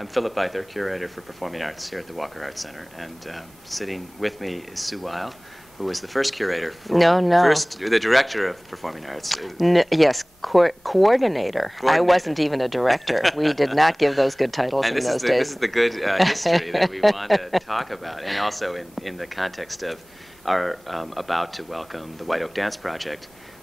I'm Philip Bither, curator for performing arts here at the Walker Arts Center, and um, sitting with me is Sue Weil, who was the first curator. For No, no. First, the director of performing arts. Uh, N- yes, co- coordinator. I wasn't even a director. we did not give those good titles And in those the, days. this is the good uh, history that we want to talk about, and also in, in the context of our um, about to welcome the White Oak Dance Project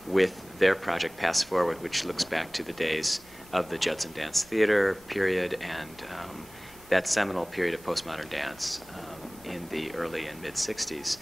with their project PASTForward, which looks back to the days of the Judson Dance Theater period and um, that seminal period of postmodern dance um, in the early and mid 60s.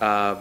Uh,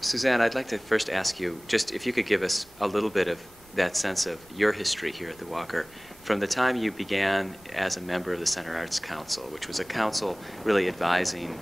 Suzanne, I'd like to first ask you just if you could give us a little bit of that sense of your history here at the Walker from the time you began as a member of the Center Arts Council, which was a council really advising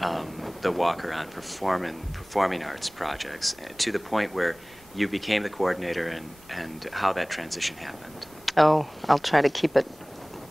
um, the Walker on performing, performing arts projects, uh, to the point where you became the coordinator and, and how that transition happened. Oh, I'll try to keep it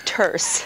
terse.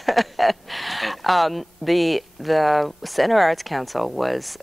um, the the Center Arts Council was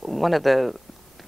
one of the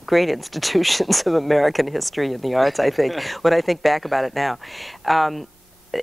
great institutions of American history in the arts. I think when I think back about it now. Um,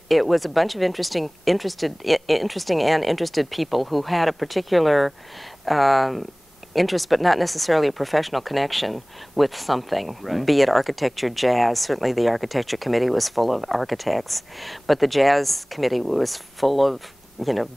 it was a bunch of interesting, interested, i- interesting and interested people who had a particular um, interest, but not necessarily a professional connection with something, Right. be it architecture, jazz. Certainly, the architecture committee was full of architects, but the jazz committee was full of, you know,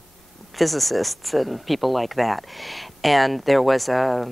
physicists and people like that. And there was a,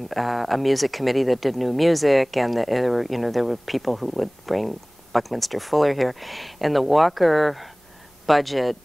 a, a music committee that did new music, and the, there were, you know, there were people who would bring Buckminster Fuller here, and the Walker budget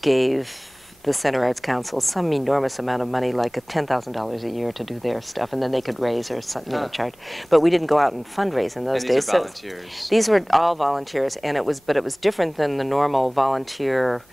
gave the Center Arts Council some enormous amount of money, like $10,000 a year to do their stuff, and then they could raise or some, you know, charge. But we didn't go out and fundraise in those and these days. are so- these were all volunteers, and it was, but it was different than the normal volunteer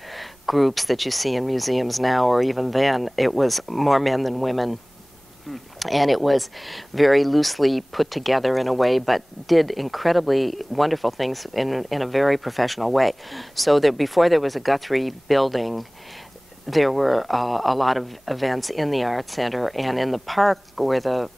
groups that you see in museums now, or even then. It was more men than women, Hmm. and it was very loosely put together in a way, but did incredibly wonderful things in in a very professional way. So there, before there was a Guthrie building. There were uh, a lot of events in the art center and in the park where the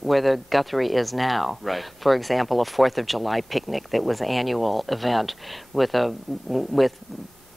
where the Guthrie is now Right. for example, a Fourth of July picnic that was an annual event with a with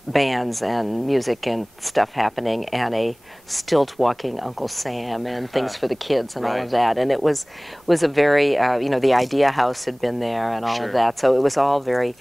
bands and music and stuff happening, and a stilt walking Uncle Sam and things Huh. for the kids and all of that. And it was was a very uh, you know the Idea House had been there and all Sure. of that, so it was all very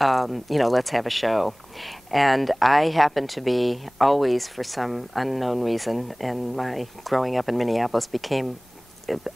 um, you know let's have a show. And I happened to be always, for some unknown reason, in my growing up in Minneapolis, became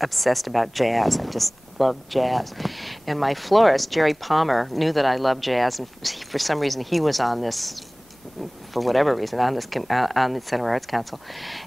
obsessed about jazz. I just loved jazz. And my florist, Jerry Palmer, knew that I loved jazz, and for some reason he was on this, for whatever reason, on this uh, on the Center Arts Council.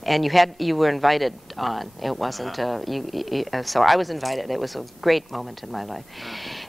And you had you were invited on. It wasn't uh, you, you, uh, so I was invited. It was a great moment in my life.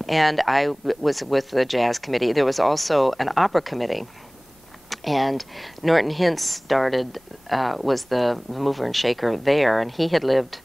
And I was with the jazz committee. There was also an opera committee. And Norton Hintz started, uh, was the mover and shaker there, and he had lived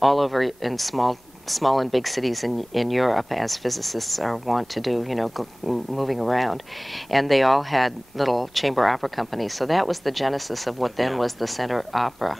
all over in small, small and big cities in in Europe, as physicists are wont to do, you know, moving around. And they all had little chamber opera companies. So that was the genesis of what then was the Center Opera.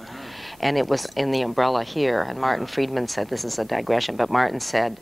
And it was in the umbrella here. And Martin Friedman said, this is a digression, but Martin said,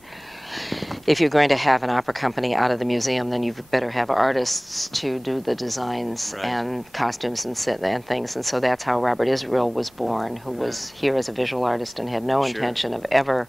if you're going to have an opera company out of the museum, then you better have artists to do the designs Right. and costumes and, sit- and things. And so that's how Robert Israel was born, who was here as a visual artist and had no Sure. intention of ever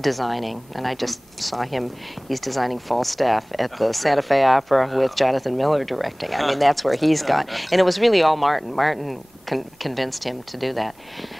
designing. And I just saw him, he's designing Falstaff at the oh, Santa Fe Opera Wow. with Jonathan Miller directing. I mean, that's where he's gone. And it was really all Martin. Martin con- convinced him to do that.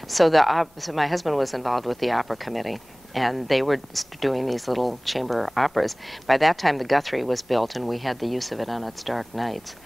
So, the so my husband was involved with the opera committee. And they were doing these little chamber operas. By that time, the Guthrie was built, and we had the use of it on its dark nights.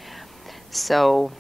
So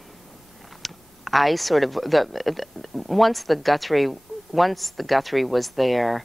I sort of the, the once the Guthrie once the Guthrie was there,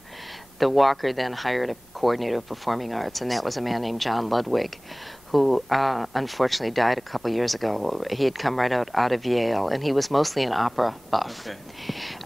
the Walker then hired a coordinator of performing arts, and that was a man named John Ludwig, who uh, unfortunately died a couple years ago. He had come right out, out of Yale, and he was mostly an opera buff. Okay.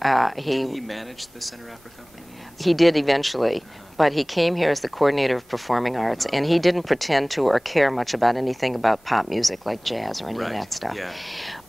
Uh, He, he managed the Center Opera Company? He did eventually, but he came here as the coordinator of performing arts, and he didn't pretend to or care much about anything about pop music like jazz or any right. of that stuff. Yeah.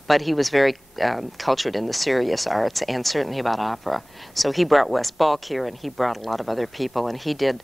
but he was very um, cultured in the serious arts and certainly about opera. So he brought Wes Balk here, and he brought a lot of other people, and he did,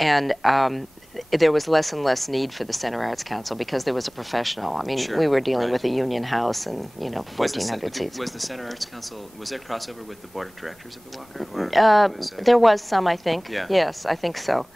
and um, there was less and less need for the Center Arts Council because there was a professional. I mean, Sure, we were dealing right. with a union house and you know Was the, 1,400 seats. was the Center Arts Council, was there crossover with the Board of Directors of the Walker? or Uh, was, uh, there was some, I think. Yeah. Yes, I think so.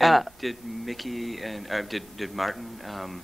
And Uh, did Mickey and, or did, did Martin um,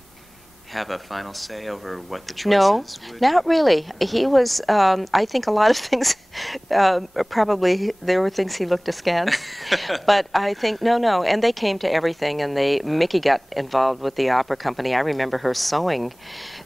have a final say over what the choices No, would? not really. He was, um, I think a lot of things, um, probably, there were things he looked askance. but I think, no, no, and they came to everything, and they, Mickey got involved with the opera company. I remember her sewing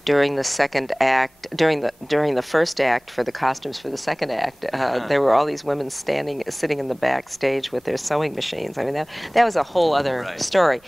during the second act, during the, during the first act for the costumes for the second act. Uh, Uh-huh. There were all these women standing, sitting in the backstage with their sewing machines. I mean, that, that was a whole other Right. story.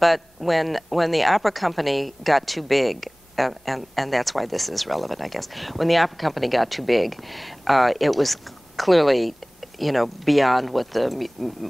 But when, when the opera company got too big, uh, and, and that's why this is relevant, I guess. When the opera company got too big, uh, it was clearly, you know, beyond what the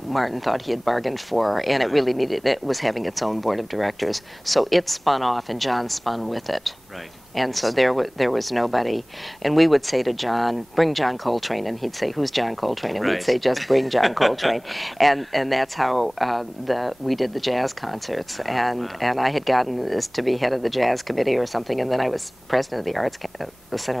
Martin thought he had bargained for, and it really needed. It was having its own board of directors, so it spun off, and John spun with it. Right. And so there, wa there was nobody. And we would say to John, bring John Coltrane. And he'd say, who's John Coltrane? And Right. we'd say, just bring John Coltrane. and, and that's how uh, the, we did the jazz concerts. And, wow. and I had gotten this to be head of the jazz committee or something. And then I was president of the arts, uh, the Center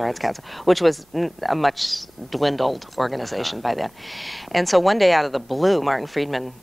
Arts Council, which was a much dwindled organization Uh-huh. by then. And so one day out of the blue, Martin Friedman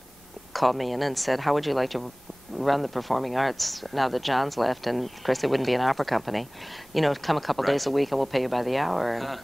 called me in and said, how would you like to run the performing arts now that John's left? And of course, there wouldn't be an opera company. You know, come a couple Right. days a week and we'll pay you by the hour. Huh.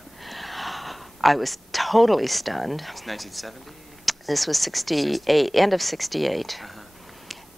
I was totally stunned. It's 1970? This was 68, end of 68. Uh-huh.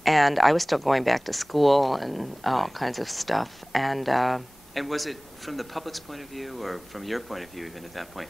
And I was still going back to school and all Right. kinds of stuff. And uh, And was it from the public's point of view, or from your point of view even at that point,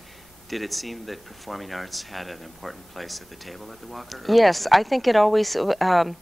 did it seem that performing arts had an important place at the table at the Walker? Yes, I think it always, um,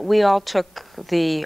we all took the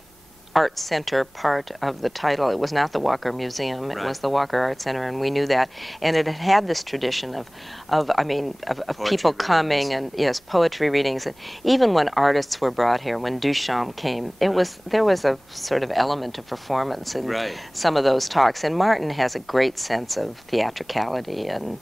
art center part of the title. It was not the Walker Museum, it Right. was the Walker Art Center, and we knew that. And it had had this tradition of, of I mean, of, of people coming and, yes, poetry readings. And even when artists were brought here, when Duchamp came, it Right. was, there was a sort of element of performance in Right. some of those talks. And Martin has a great sense of theatricality and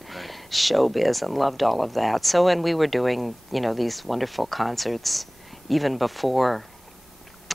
showbiz and loved all of that. So when we were doing, you know, these wonderful concerts, even before,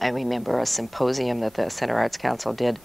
I remember a symposium that the Center Arts Council did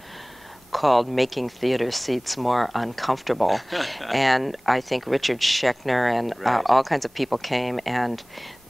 called Making Theater Seats More Uncomfortable. and I think Richard Schechner and uh, all kinds of people came and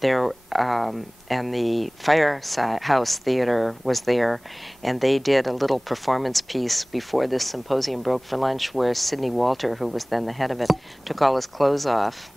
there um, and the Firehouse Theater was there, and they did a little performance piece before this symposium broke for lunch, where Sidney Walter, who was then the head of it, took all his clothes off,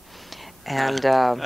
and um,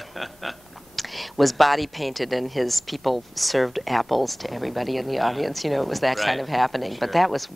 was body painted, and his people served apples to everybody in the audience. You know, it was that kind of happening. But that was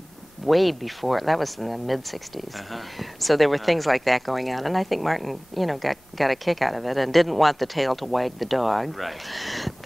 way before. That was in the mid '60s. Uh-huh. So there were Uh-huh. things like that going on, and I think Martin, you know, got got a kick out of it, and didn't want the tail to wag the dog, Right.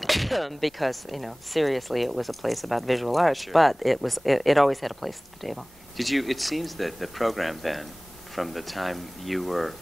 because you know, seriously, it was a place about visual arts, Sure. but it was it, it always had a place at the table. Did you, it seems that the program then, from the time you were,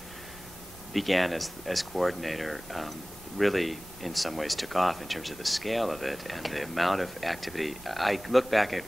began as, as coordinator, um, really in some ways took off in terms of the scale of it and the amount of activity. I look back at,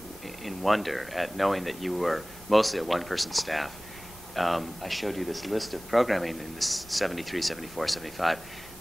in wonder at knowing that you were mostly a one-person staff. Um, I showed you this list of programming in this 73, 74, 75.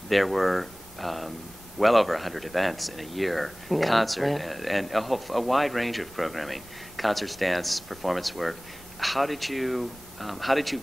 There were um, well over 100 events in a year, Yeah, concert, yeah. and, and a, whole, a wide range of programming, concerts, dance, performance work. How did you, um, how did you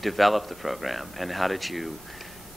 develop the program, and how did you,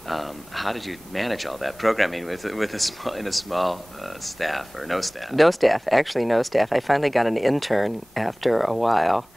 um, how did you manage all that programming with with a small in a small uh, staff or no staff? No staff, actually no staff. I finally got an intern after a while.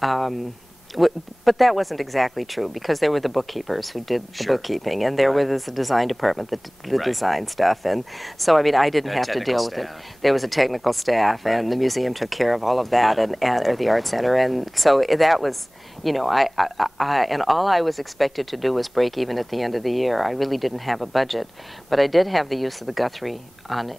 Um, w- but that wasn't exactly true because there were the bookkeepers who did the Sure. bookkeeping, and there Right. was the design department that did the Right. design stuff. And so, I mean, I didn't And have to deal with it. There was a technical staff, and the museum took care of all of that, and, and or the art center. And so that was, you know, I, I, I, and all I was expected to do was break even at the end of the year. I really didn't have a budget, but I did have the use of the Guthrie on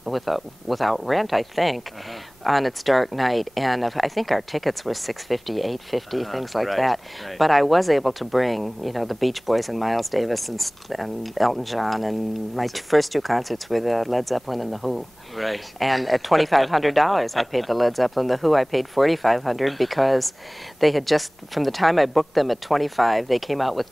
without without rent, I think Uh-huh. on its dark night, and if- I think our tickets were 650, 850, Uh-huh, things like right, that. right. But I was able to bring, you know, the Beach Boys and Miles Davis and, and Elton John, and my t- first two concerts were the Led Zeppelin and the Who. Right. And at $2,500, I paid the Led Zeppelin. The Who, I paid 4,500 because they had just, from the time I booked them at 25, they came out with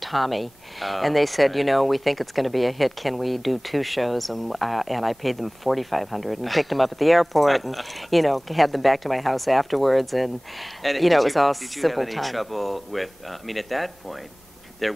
Tommy. Oh, and they said, you know, we think it's going to be a hit. Can we do two shows? And, uh, and I paid them 4,500 and picked them up at the airport and, you know, had them back to my house afterwards. And, And you know, it was all simple. did you have any time. trouble with? Uh, I mean, at that point, there,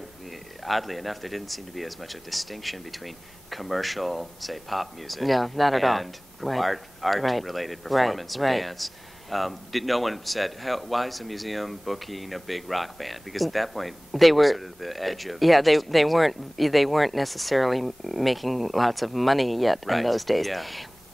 oddly enough, there didn't seem to be as much a distinction between commercial, say, pop music. No, not at all. And Right. art, Right. art-related Right. performance or Right. dance. Um, did no one said, "How- "Why is the museum booking a big rock band?" Because at that point, They were- sort of the edge of. yeah, they, they music. weren't they weren't necessarily making lots of money yet in those days. Yeah.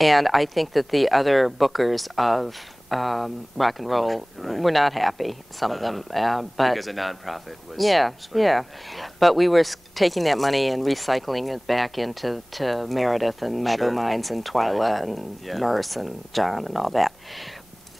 And I think that the other bookers of um, rock and roll Right. were not happy, some of them. Uh, but because a nonprofit was. Yeah, yeah. that, yeah. But we were taking that money and recycling it back into to Meredith and Mabou Sure. Mines and Twyla Right. and Yeah. Merce and John and all that.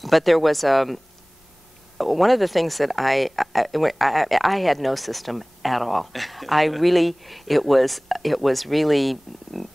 But there was um, one of the things that I I, I I had no system at all. I really it was it was really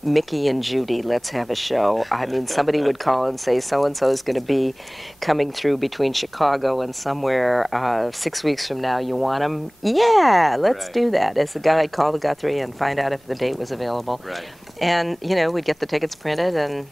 Mickey and Judy. Let's have a show. I mean, somebody would call and say so and so is going to be coming through between Chicago and somewhere uh, six weeks from now. You want them? Yeah, let's Right. do that. As the guy, I'd call the Guthrie and find out if the date was available. Right. And you know, we'd get the tickets printed and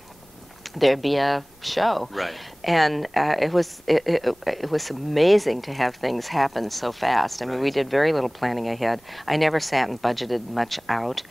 there'd be a show. Right. And uh, it was it, it, it was amazing to have things happen so fast. I mean, we did very little planning ahead. I never sat and budgeted much out.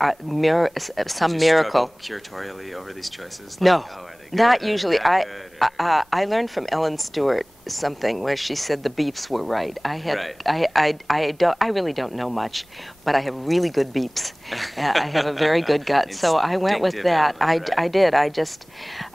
Uh, mir- uh, some miracle. curatorially over these choices? Like, No, oh, not usually. I, I, uh, I learned from Ellen Stewart something where she said the beeps were right. I had, Right. I, I, I don't, I really don't know much, but I have really good beeps. Uh, I have a very good gut, so I went with that. I, element, I did. I just,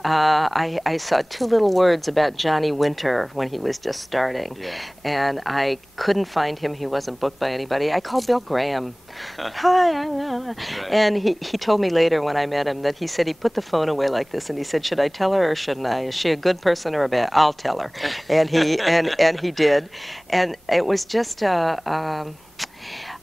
uh, I, I saw two little words about Johnny Winter when he was just starting, Yeah. and I couldn't find him. He wasn't booked by anybody. I called Bill Graham. Hi, I'm, uh," and he, he told me later when I met him that he said he put the phone away like this, and he said, "Should I tell her or shouldn't I? Is she a good person or a bad? I'll tell her." And he and and he did, and it was just uh, um,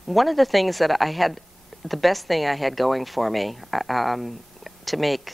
one of the things that I had, the best thing I had going for me uh, um, to make.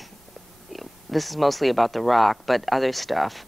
This is mostly about the rock, but other stuff.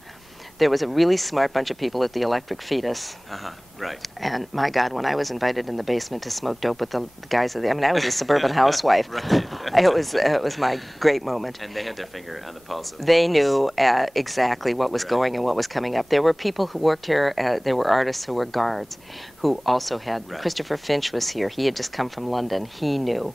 There was a really smart bunch of people at the Electric Fetus. Uh-huh, right. And my God, when I was invited in the basement to smoke dope with the, guys of the, I mean, I was a suburban housewife. Right. It was, it was my great moment. And they had their finger on the pulse of They knew uh, exactly what was Right. going and what was coming up. There were people who worked here, uh, there were artists who were guards who also had, Right. Christopher Finch was here. He had just come from London. He knew.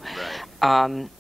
Right, Um,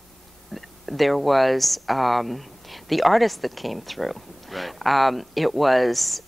there was um, the artist that came through. right. Um, it was,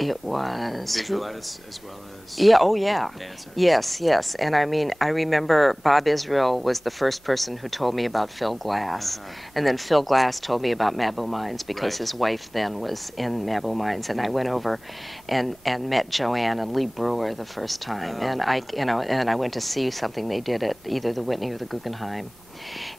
it was. Visual artists as well as. Yeah, oh yeah. Dancers. Yes, yes. And I mean, I remember Bob Israel was the first person who told me about Phil Glass. Uh-huh. And then Phil Glass told me about Mabou Mines because Right. his wife then was in Mabou Mines. And I went over and, and met Joanne and Lee Breuer the first time. Oh. And I, you know, and I went to see something they did at either the Whitney or the Guggenheim.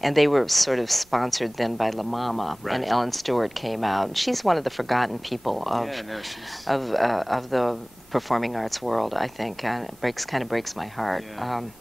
And they were sort of sponsored then by La Mama. And Ellen Stewart came out. And she's one of the forgotten people of Yeah, no, of uh, of the performing arts world. I think and it breaks kind of breaks my heart. Yeah. Um,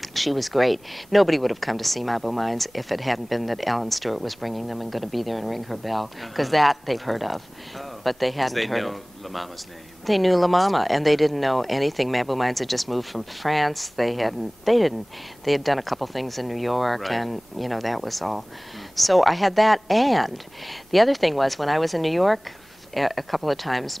she was great. Nobody would have come to see Mabou Mines if it hadn't been that Ellen Stewart was bringing them and going to be there and ring her bell, because Uh-huh. that they've heard of, oh. but they hadn't they heard know of. La Mama's name. They knew La Mama, and they didn't know anything. Mabou Mines had just moved from France. They hadn't. They didn't. They had done a couple things in New York, Right. and you know that was all. Hmm. So I had that, and the other thing was when I was in New York a, a couple of times,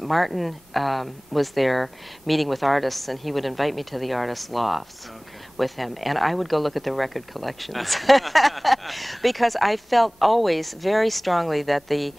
Martin um, was there meeting with artists, and he would invite me to the artists' lofts Okay. with him, and I would go look at the record collections because I felt always very strongly that the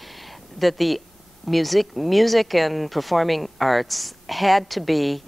that the music music and performing arts had to be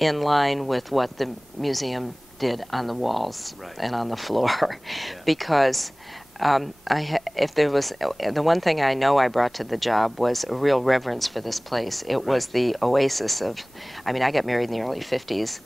in line with what the museum did on the walls Right. and on the floor Yeah. because um, I ha- if there was the one thing I know I brought to the job was a real reverence for this place. It was the oasis of, I mean, I got married in the early 50s,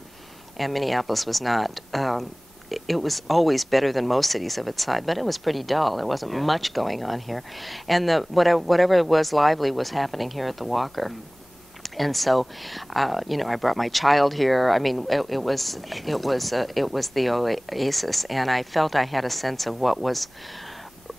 and Minneapolis was not. Um, it- was always better than most cities of its size, but it was pretty dull. There wasn't Yeah. much going on here, and the whatever whatever was lively was happening here at the Walker. Mm. And so, uh, you know, I brought my child here. I mean, it, it was it was uh, it was the oasis, and I felt I had a sense of what was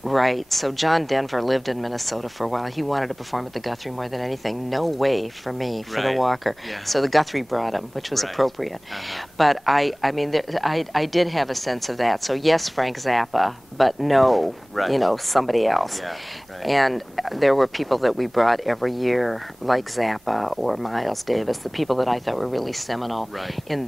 Right. So John Denver lived in Minnesota for a while. He wanted to perform at the Guthrie more than anything. No way for me, for the Walker. Yeah. So the Guthrie brought him, which was Right. appropriate. Uh-huh. But I, I mean, there, I, I did have a sense of that. So yes, Frank Zappa, but no, Right. you know, somebody else. Yeah, right. And there were people that we brought every year, like Zappa or Miles Davis, the people that I thought were really seminal Right. in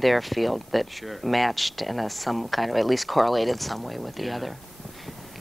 their field that Sure. matched in a some kind of, at least correlated some way with the other.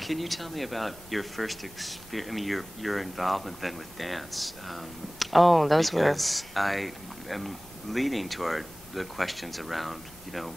Can you tell me about your first experience, I mean, your, your involvement then with dance? Um, Oh, those were. I am leaning toward the questions around, you know,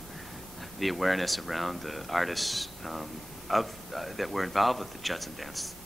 the awareness around the artists um, of, uh, that were involved with the Judson dance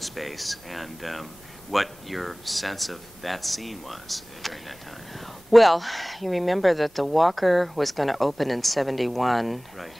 space and um, what your sense of that scene was during that time. Well, you remember that the Walker was going to open in 71, Right.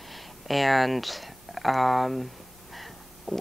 and um,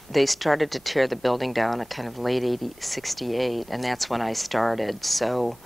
they started to tear the building down at kind of late 80, 68, and that's when I started. So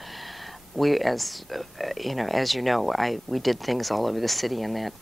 we, as uh, you know, as you know, I we did things all over the city in that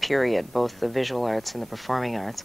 period. Both the visual arts and the performing arts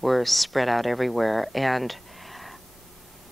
were spread out everywhere, and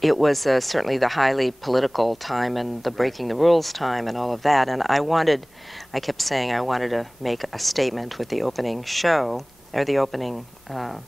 it was uh, certainly the highly political time and the breaking the rules time and all of that. And I wanted, I kept saying I wanted to make a statement with the opening show or the opening uh,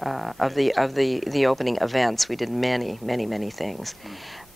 uh, of the of the the opening events. We did many, many, many things.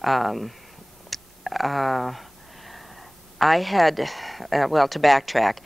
Um, uh, I had, uh, well, to backtrack,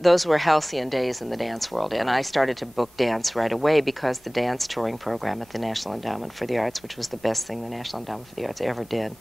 those were halcyon days in the dance world, and I started to book dance right away because the dance touring program at the National Endowment for the Arts, which was the best thing the National Endowment for the Arts ever did,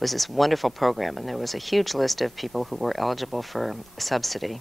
was this wonderful program, and there was a huge list of people who were eligible for subsidy.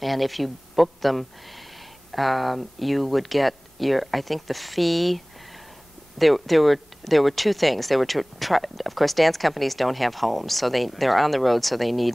And if you booked them, um, you would get your, I think the fee, there, there were there were two things. They were to try, of course, dance companies don't have homes, so they they're on the road, so they need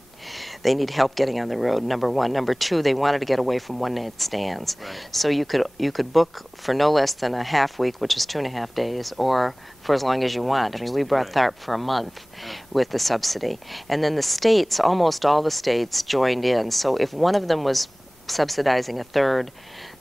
they need help getting on the road. Number one. Number two, they wanted to get away from one night stands. Right. So you could you could book for no less than a half week, which is two and a half days, or for as long as you want. I mean, we brought Right. Tharp for a month Oh. with the subsidy, and then the states, almost all the states, joined in. So if one of them was subsidizing a third,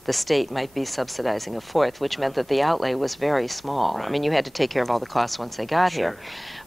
the state might be subsidizing a fourth, which meant that the outlay was very small. I mean, you had to take care of all the costs once they got here.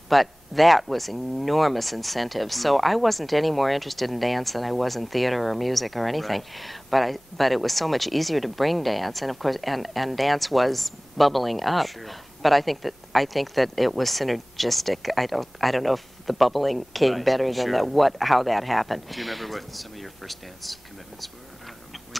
But that was enormous incentive. So Hmm. I wasn't any more interested in dance than I was in theater or music or anything. Right. But I but it was so much easier to bring dance and of course and, and dance was bubbling up. Sure. But I think that I think that it was synergistic. I don't I don't know if the bubbling came Right, better than sure. that what how that happened. Do you remember what some of your first dance commitments were?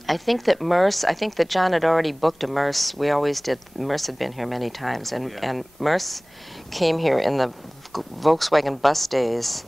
I think that Merce, I think that John had already booked a Merce. We always did. Merce had been here many times, and Yeah. and Merce came here in the Volkswagen bus days.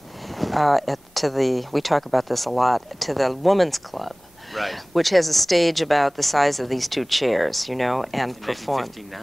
Uh, at, to the we talk about this a lot to the Women's Club, Right. which has a stage about the size of these two chairs, you know, and In perform. I think.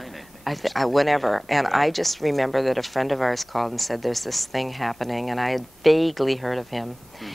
I th- I, whenever, and. I just remember that a friend of ours called and said there's this thing happening, and I had vaguely heard of him, Hmm.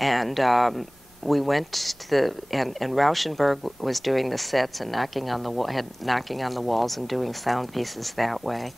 and um, we went to the and, and Rauschenberg was doing the sets and knocking on the had knocking on the walls and doing sound pieces that way,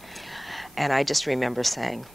and I just remember saying.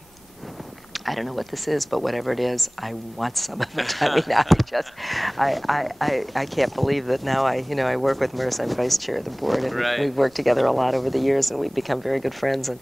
I don't know what this is, but whatever it is, I want some of it. I mean, I just, I, I, I, I can't believe that now I, you know, I work with Merce, I'm vice chair of the board, and Right. we've worked together a lot over the years, and we've become very good friends. And,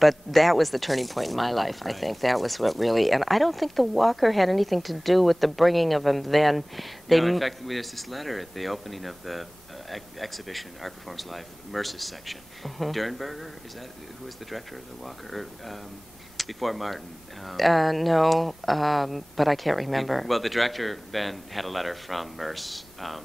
but that was the turning point in my life, I think. That was what really, and I don't think the Walker had anything to do with the bringing of him then. They, no, in fact, there's this letter at the opening of the uh, ex- exhibition, Art Performs Live, Merce's section. Mhm. Dernberger, is that, who was the director of the Walker, or, um, before Martin? Um, uh, no, um, but I can't remember. Well, the director then had a letter from Merce, um,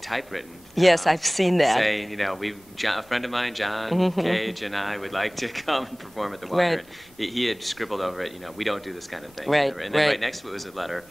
typewritten. yes, um, I've seen that. Saying, you know, we, a friend of mine, John Mhm. Cage, and I would like to come and perform at the Walker. Right. He, he had scribbled over it, you know, we don't do this kind of thing. Right. And then right. right next to it was a letter,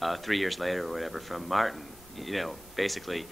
uh, three years later or whatever, from Martin, you know, basically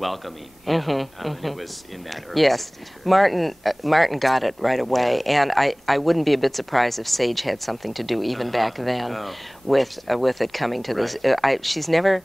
welcoming him. Mhm, um, And it mhm. was in that early Yes, 60s. Martin. Uh, Martin got it right away, and I, I wouldn't be a bit surprised if Sage had something to do even back Uh-huh. then Oh, with uh, with it coming to this. Right. Uh, I, she's never,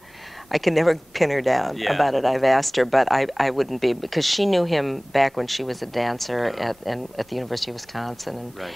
I can never pin her down Yeah. about it. I've asked her, but I, I wouldn't be because she knew him back when she was a dancer Oh. at and at the University of Wisconsin, and Right.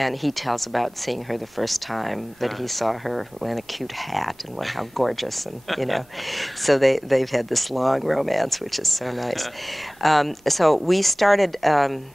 And he tells about seeing her the first time that he saw her in a cute hat and what how gorgeous and you know. So they they've had this long romance which is so nice. Um, so we started um,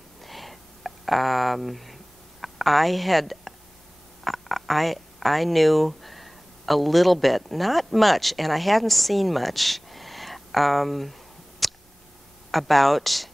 um, I had I I knew a little bit not much and I hadn't seen much um, about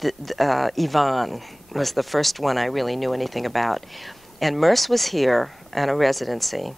the, the, uh, Yvonne was the first one I really knew anything about. And Merce was here on a residency,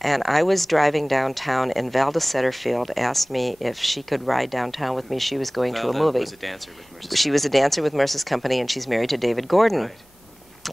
and I was driving downtown, and Valda Setterfield asked me if she could ride downtown with me. She was going to a movie. was a dancer with. She was a dancer with Merce's company, and she's married to David Gordon. Right.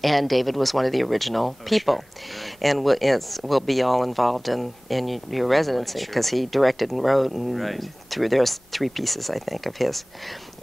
And David was one of the original Oh, people sure. Right. and will, will be all involved in, in your residency sure. because he directed and wrote and Right. through there's three pieces I think of his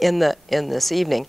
in the in this evening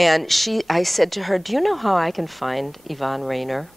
and she I said to her do you know how I can find Yvonne Rainer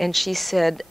and she said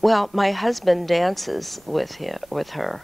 well my husband dances with him, with her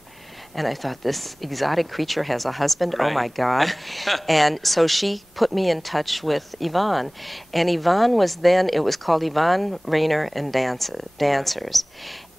and I thought this exotic creature has a husband oh my god and so she put me in touch with Yvonne. And Yvonne was then, it was called Yvonne Rainer and Dance, Dancers.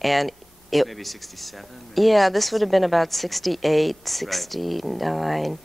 And it, Maybe 67? yeah, this would have been about 68, 69.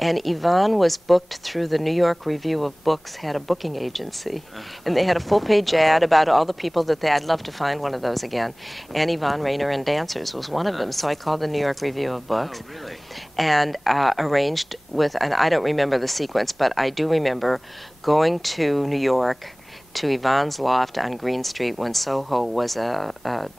And Yvonne was booked through the New York Review of Books, had a booking agency. Uh, And they had a full page ad about all the people that they, I'd love to find one of those again. And Yvonne Rainer and Dancers was one of them. So I called the New York Review of Books Oh, really? and uh, arranged with, and I don't remember the sequence, but I do remember going to New York to Yvonne's loft on Green Street when Soho was a, a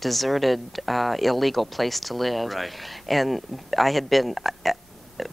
deserted, uh, illegal place to live. Right. And I had been,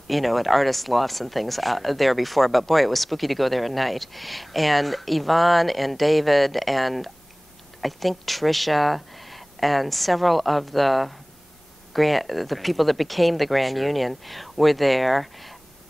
you know, at artist lofts and things uh, there before, but boy, it was spooky to go there at night. And Yvonne and David and I think Trisha and several of the grand, the Grand people that became the Grand Sure. Union were there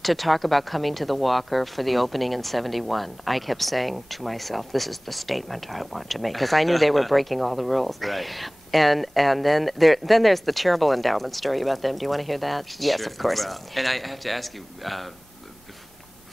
to talk about coming to the Walker for the opening in 71. I kept saying to myself, this is the statement I want to make, because I knew they were breaking all the rules. Right. And, and then, there, then there's the terrible endowment story about them. Do you want to hear that? Yes, of course. Well, and I have to ask you, uh,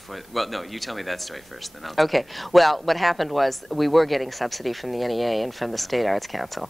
before, well, no, you tell me that story first, then I'll. tell Okay. Well, what happened was we were getting subsidy from the NEA and from the State Arts Council.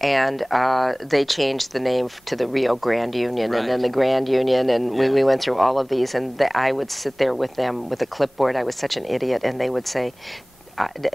And uh, they changed the name to the Rio Grand Union and then the Grand Union. And we, we went through all of these. And the, I would sit there with them with a clipboard. I was such an idiot. And they would say,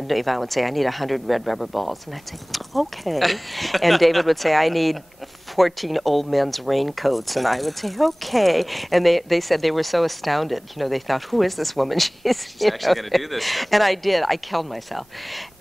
no, Yvonne would say, I need 100 red rubber balls. And I'd say, okay. and David would say, I need 14 old men's raincoats. And I would say, okay. And they, they said they were so astounded. You know, they thought, who is this woman? She's, She's actually know, gonna do this. And I did. I killed myself.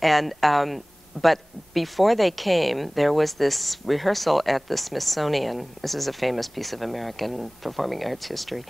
And, um, but before they came, there was this rehearsal at the Smithsonian. This is a famous piece of American performing arts history.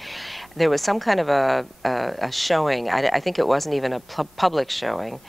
There was some kind of a, a, a showing. I, I think it wasn't even a pu- public showing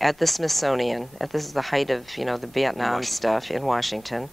at the Smithsonian. At this is the height of you know the Vietnam Washington. stuff in Washington.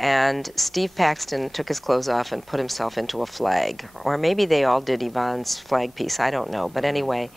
And Steve Paxton took his clothes off and put himself into a flag, or maybe they all did Yvonne's flag piece. I don't know, but anyway.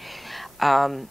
Um,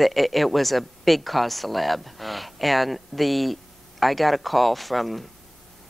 it, it was a big cause celeb, Ah. and the I got a call from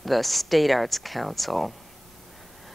the State Arts Council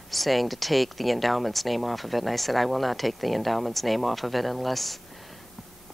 saying to take the endowment's name off of it, and I said I will not take the endowment's name off of it unless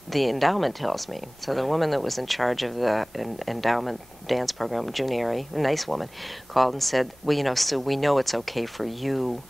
the endowment tells me. So the woman that was in charge of the endowment dance program, June Arey, a nice woman, called and said, "Well, you know, Sue, we know it's okay for you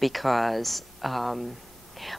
because." Um,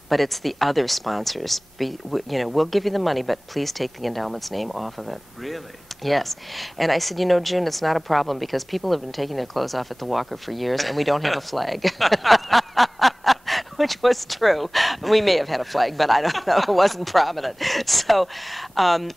but it's the other sponsors. Be, you know, we'll give you the money, but please take the endowment's name off of it. Really? Yes. And I said, you know, June, it's not a problem because people have been taking their clothes off at the Walker for years and we don't have a flag. Which was true. We may have had a flag, but I don't know. It wasn't prominent. So, um,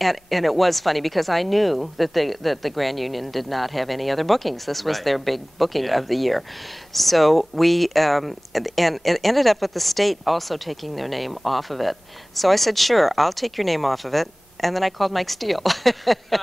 and, and it was funny because I knew that the, that the Grand Union did not have any other bookings. This was Right. their big booking Yeah. of the year. So we, um, and, and it ended up with the state also taking their name off of it. So I said, sure, I'll take your name off of it. And then I called Mike Steele.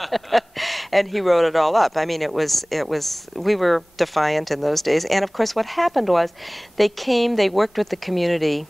and he wrote it all up. I mean, it was, it was, we were defiant in those days. And of course, what happened was they came, they worked with the community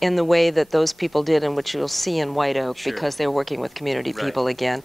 in the way that those people did, and which you'll see in White Oak, Sure. because they're working with community Right. people again.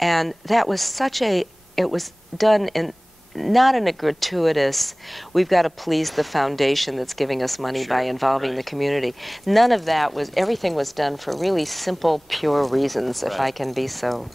And that was such a, it was done in not in a gratuitous, we've got to please the foundation that's giving us money by Sure, involving the community. None of that was, everything was done for really simple, pure reasons, if I can be so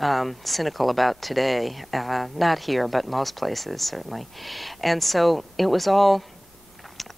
Yeah. um, cynical about today. Uh, not here, but most places, certainly. And so it was all,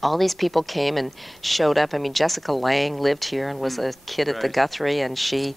all these people came and showed up. I mean, Jessica Lange lived here and was Mm, a kid at the. Guthrie, and she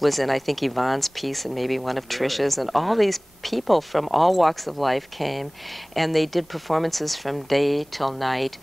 was in, I think, Yvonne's piece and maybe one of Really? Trisha's. And all these people from all walks of life came, and they did performances from day till night.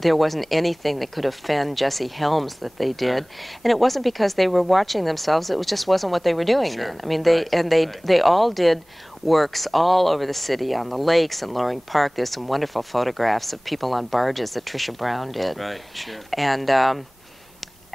There wasn't anything that could offend Jesse Helms that they did, Right. and it wasn't because they were watching themselves. It was just wasn't what they were doing Sure. then. I mean, they Right, and they right. they all did works all over the city on the lakes and Loring Park. There's some wonderful photographs of people on barges that Trisha Brown did. Right, sure. And um,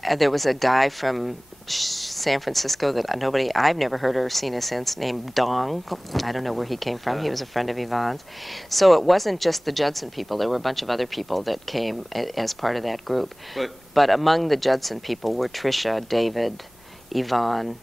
uh, there was a guy from Sh- San Francisco that nobody, I've never heard or seen since, named Dong. I don't know where he came from. He Uh. was a friend of Yvonne's. So it wasn't just the Judson people. There were a bunch of other people that came a- as part of that group. But But among the Judson people were Trisha, David, Yvonne,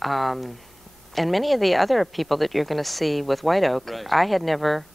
um, and many of the other people that you're going to see with White Oak. Right. I had never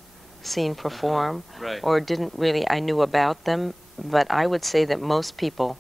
seen perform right. or didn't really, I knew about them, but I would say that most people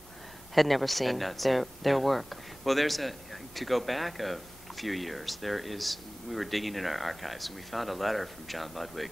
had never seen their, their yeah. work. Well, there's a, to go back a few years, there is, we were digging in our archives, and we found a letter from John Ludwig,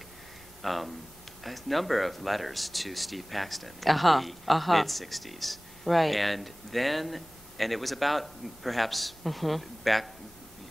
um, a number of letters to Steve Paxton in Uh-huh, the uh-huh. mid-sixties. Right. And then, and it was about perhaps Mhm. back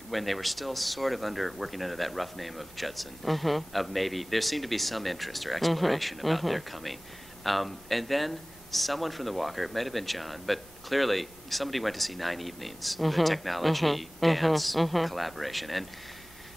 when they were still sort of under, working under that rough name of Judson, Mhm. of maybe, there seemed to be some interest or exploration about mhm. their coming. Um, and then someone from the Walker, it might have been John, but clearly somebody went to see Nine Evenings, the Mhm, technology mhm, mhm, dance mhm. collaboration. And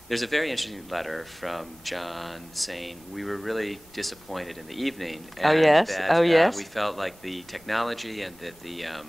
there's a very interesting letter from John saying we were really disappointed in the evening. Oh, and yes? that, Oh, uh, yes? we felt like the technology and that the um,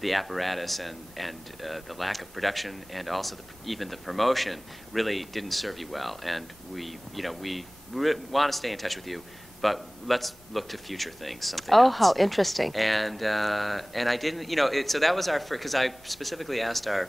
the apparatus and and uh, the lack of production and also the, even the promotion really didn't serve you well. And we you know we re- want to stay in touch with you, but let's look to future things, something Oh, else. how interesting. And, uh, and I didn't, you know, it, so that was our, first, because I specifically asked our,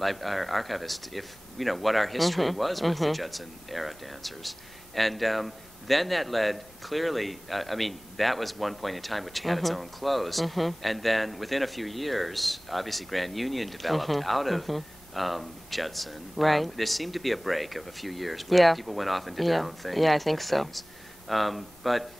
our archivist if, you know, what our history Mhm, was with the mhm. Judson era dancers. And um, then that led clearly, uh, I mean, that was one point in time which had its Mhm. own close. Mhm. And then within a few years, obviously Grand Union developed out of um, Judson. Um, Right. there seemed to be a break of a few years where Yeah. people went off and did Yeah. their own thing. Yeah, I think so. things. Um, but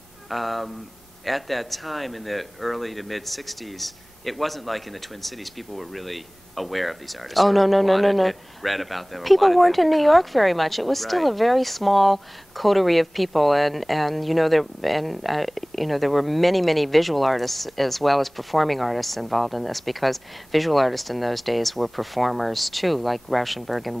um, at that time, in the early to mid '60s, it wasn't like in the Twin Cities people were really aware of these artists. Oh, no, no, no, no, no. Read about them. People weren't them in New. York very much. It was still a very small coterie of people, and, and you know there and uh, you know there were many many visual artists as well as performing artists involved in this because visual artists in those days were performers too, like Rauschenberg and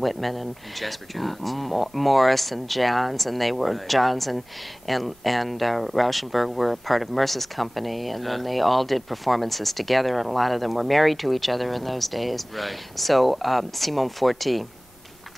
Whitman and And Jasper Johns. Mo- Morris and Johns, and they were Right. Johns and and and uh, Rauschenberg were part of Merce's company, and then they all did performances together, and a lot of them were married to each other in those days. Right. So um, Simone Forti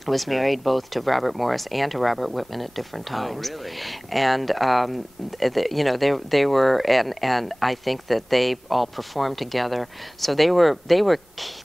was married both to Robert Morris and to Robert Whitman at different Oh, times. really? And um, th- th- you know they they were and and I think that they all performed together. So they were they were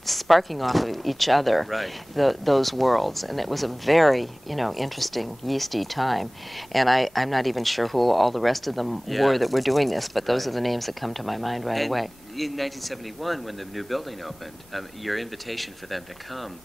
sparking off of each other Right. the, those worlds, and it was a very you know interesting yeasty time. And I I'm not even sure who all the rest of them Yeah. were that were doing this, but those Right. are the names that come to my mind right and away. In 1971, when the new building opened, um, your invitation for them to come,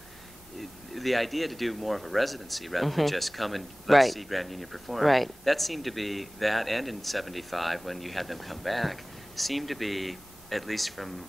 the idea to do more of a residency rather than Mhm. just come and let's see Grand Union perform. Right. That seemed to be that, and in '75 when you had them come back, seemed to be, at least from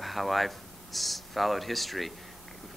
how I've s- followed history,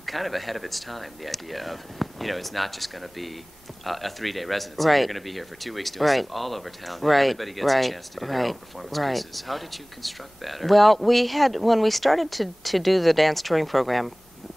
kind of ahead of its time. The idea of, you know, it's not just going to be uh, a three-day residency. You're Right. going to be here for two weeks doing Right. stuff all over town. and Right, Everybody gets right, a chance to do their own right, performance right. pieces. How did you construct that? or- Well, we had when we started to, to do the dance touring program.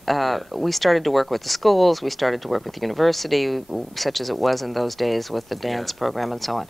Uh, We started to work with the schools. We started to work with the university, such as it was in those days with the dance Yeah. program and so on,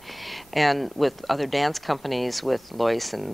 and with other dance companies, with Lois and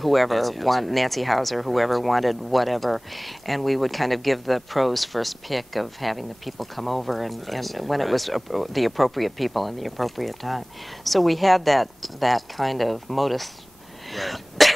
whoever Nancy Hauser. want Nancy Hauser, whoever wanted whatever, and we would kind of give the pros first pick of having the people come over and, and see, when it was appro- the appropriate people and the appropriate time. So we had that that kind of modus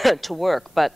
Right. to work. But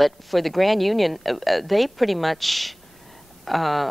but for the Grand Union, uh, uh, they pretty much. Uh,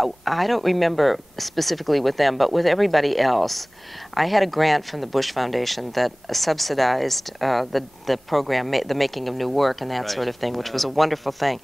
I- I don't remember specifically with them, but with everybody else, I had a grant from the Bush Foundation that subsidized uh, the the program, ma- the making of new work and that Right. sort of thing, which was a wonderful thing.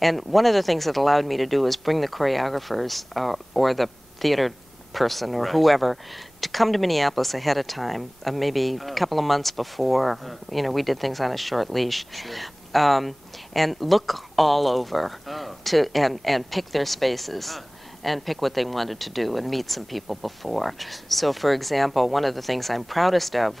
And one of the things that allowed me to do is bring the choreographers uh, or the theater person or Right. whoever to come to Minneapolis ahead of time, uh, maybe a Oh. couple of months before. You know, we did things on a short leash, Sure. um, and look all over Oh. to and and pick their spaces Huh. and pick what they wanted to do and meet some people before. So, for example, one of the things I'm proudest of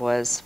was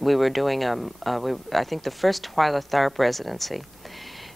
we were doing um, uh, we, I think the first Twyla Tharp residency.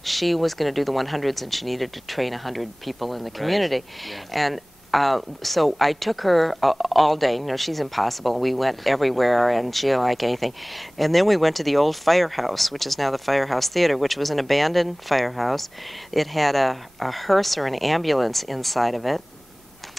She was going to do the 100s, and she needed to train 100 people in the Right. community. And uh, so I took her uh, all day. You know, she's impossible. We went everywhere, and she didn't like anything. And then we went to the old firehouse, which is now the Firehouse Theater, which was an abandoned firehouse. It had a, a hearse or an ambulance inside of it.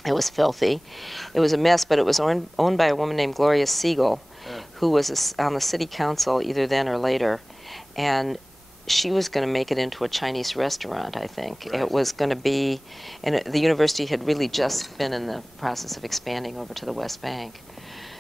It was filthy. It was a mess, but it was owned, owned by a woman named Gloria Siegel, Uh. who was a on the city council either then or later. And she was going to make it into a Chinese restaurant, I think. Right. It was going to be, and it, the university had really just been in the process of expanding over to the West Bank.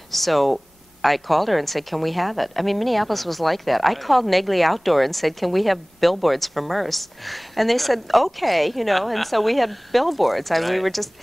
So I called her and said, Can we have it? I mean, Minneapolis was like that. I called Naegele Outdoor and said, Can we have billboards for Merce? And they said, Okay, you know, and so we had billboards. I mean, we were just,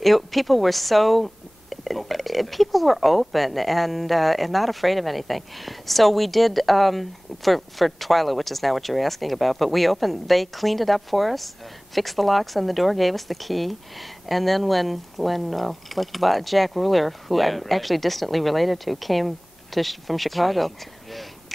it, people were so people were open and uh, and not afraid of anything. So we did um, for for Twyla, which is now what you're asking about. But we opened. They cleaned it up for us, Yeah. fixed the locks on the door, gave us the key, and then when when uh, what, Jack Reuler, who Yeah, I'm right. actually distantly related to, came to sh- from Chicago,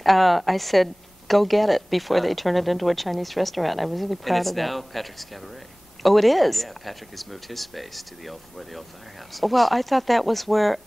Yeah. uh, I said. Go get it before they turn it into a Chinese restaurant. I was really proud And of that. now Patrick's Cabaret. Oh, it is. Yeah, Patrick has moved his space to the old where the old firehouse. Is. Well, I thought that was where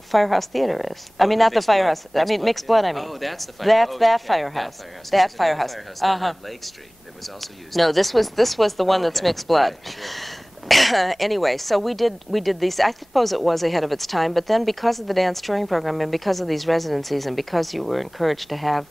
Firehouse Theater is. I Oh, mean, not the Mixed Blood. Firehouse. I mean, Mixed Blood. I mean. Oh, that's the fire. That's oh, that okay, firehouse. That firehouse. That There's another firehouse. firehouse down Uh-huh. on Lake Street that was also used. No, this was this was the one that's Okay, Mixed Blood. right, sure. anyway, so we did we did these. I suppose it was ahead of its time, but then because of the dance touring program and because of these residencies and because you were encouraged to have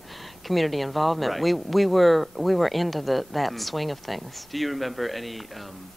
community involvement, Right. we we were we were into the that Hmm. swing of things. Do you remember any? Um,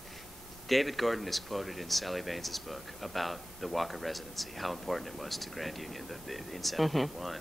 David Gordon is quoted in Sally Banes' book about the Walker residency, how important it was to Grand Union the, the, in '71,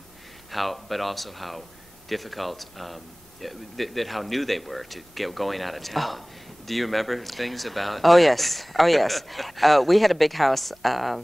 how, but also how difficult, um, yeah, th- that how new they were to get going out of town. Do you remember things about? Oh yes, oh yes. Uh, we had a big house. Uh,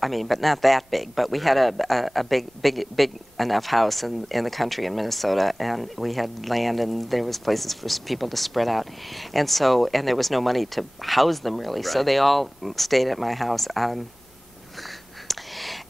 I mean, but not that big. But we had a, a, a big, big, big enough house in, in the country in Minnesota, and we had land, and there was places for people to spread out, and so and there was no money to house them really. So they all stayed at my house, um,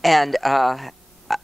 and uh,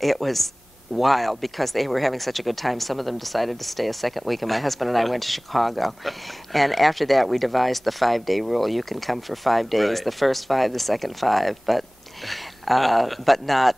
it was wild because they were having such a good time. Some of them decided to stay a second week, and my husband and I went to Chicago. And after that, we devised the five-day rule. You can come for five days, Right. the first five, the second five, but uh, but not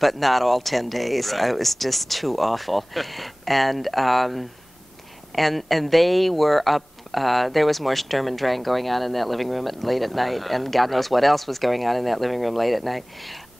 but not all ten days. Right. It was just too awful. and um, and and they were up. Uh, there was more Sturm and Drang going on in that living room at, late at night, Uh-huh, and God knows right. what else was going on in that living room late at night.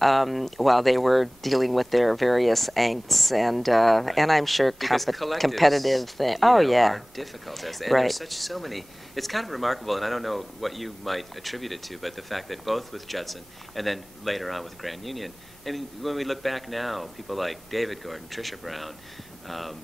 Um, while they were dealing with their various angsts and uh, Right. and I'm sure collectives, competitive thing. you Oh know, yeah, are difficult. As, and Right. there's such so many. It's kind of remarkable, and I don't know what you might attribute it to, but the fact that both with Judson and then later on with Grand Union. I mean, when we look back now, people like David Gordon, Trisha Brown, um,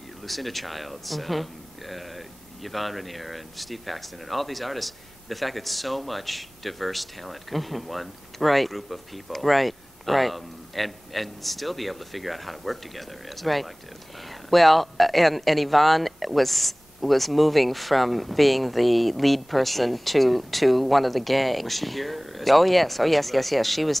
Lucinda Childs, Mhm. um, uh, Yvonne Rainer, and Steve Paxton, and all these artists. The fact that so much diverse talent could be in Mhm. one right, group of people. right, right. Um, and, and still be able to figure out how to work together as a Right. collective. Uh, Well, uh, and, and Yvonne was was moving from being the lead person to to one of the gang. Was she here? Oh yes, oh yes, yes, yes. She was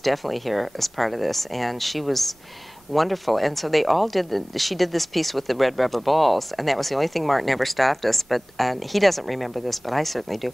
definitely here as part of this, and she was wonderful. And so they all did. The, she did this piece with the red rubber balls, and that was the only thing Martin ever stopped us. But and he doesn't remember this, but I certainly do.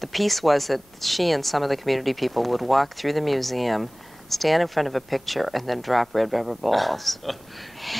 The piece was that she and some of the community people would walk through the museum, stand in front of a picture, and then drop red rubber balls.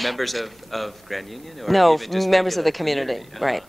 Members of, of Grand Union or No, members of the community, Uh-huh. right.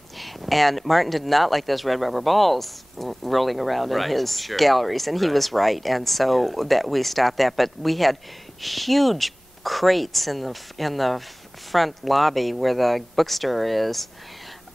And Martin did not like those red rubber balls r- rolling around in his sure. galleries, and he was right. And so Yeah. that we stopped that. But we had huge crates in the in the front lobby where the bookstore is.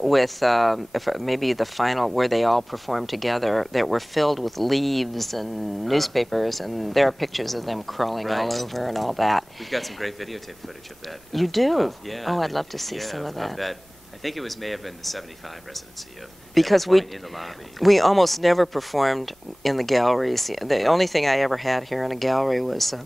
with um, if, maybe the final where they all performed together that were filled with leaves and Uh. newspapers, and there are pictures of them crawling all over and all that. We've got some great videotape footage of that. You do? Of- Yeah. Oh, I'd love to see yeah, some of that. that. I think it was, may have been the 75 residency of. Because we- In the lobby. We almost never performed in the galleries. The only thing I ever had here in a gallery was uh,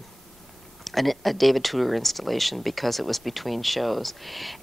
an, a David Tudor installation because it was between shows.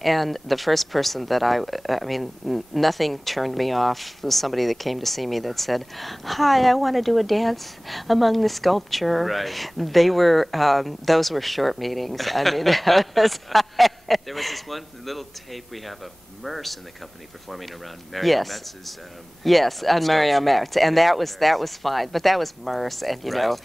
And the first person that I, I mean, n- nothing turned me off was somebody that came to see me that said, Hi, I want to do a dance among the sculpture. Right. They were, um, those were short meetings. I mean, There was this one little tape we have of Merce in the company performing around Mario Yes. Merz's. um, Yes, uh, on Mario. Merz, and that was, that was fine, but that was Merce, and you know,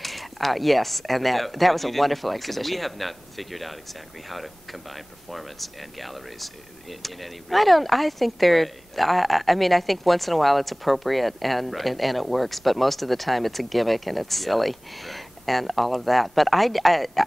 uh, yes, and that, but that was a wonderful Because we have not figured out exactly how to combine performance and galleries in, in any. I don't, I think they're. I, I mean, I think once in a while it's appropriate and, Right. and and it works, but most of the time it's a gimmick and it's Yeah, silly right. and all of that. But I, I, I-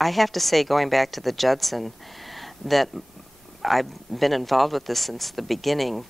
I have to say, going back to the Judson, that I've been involved with this since the beginning,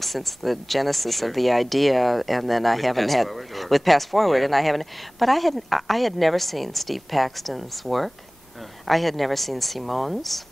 since the genesis Sure. of the idea, and then I With haven't Pass had, with PASTForward, Yeah. and I haven't, but I had, I had never seen Steve Paxton's work. Huh. I had never seen Simone's,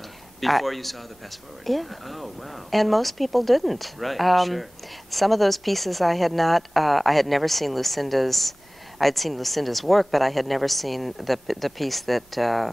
Huh. Before you saw the PASTForward? Yeah. Oh, wow. and most people didn't. Right, Um, sure. Some of those pieces I had not, uh, I had never seen Lucinda's, I'd seen Lucinda's work, but I had never seen the, the piece that, uh,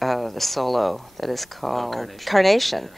uh, the solo that is called Oh, Carnation. Carnation,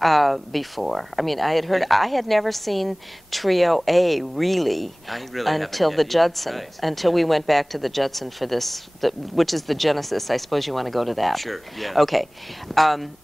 uh, before. I mean, I had heard. I had never seen Trio A really really until the. Judson, Right, until yeah. we went back to the Judson for this, the, which is the Genesis. I suppose you want to go to that. Sure, yeah. Okay. Um,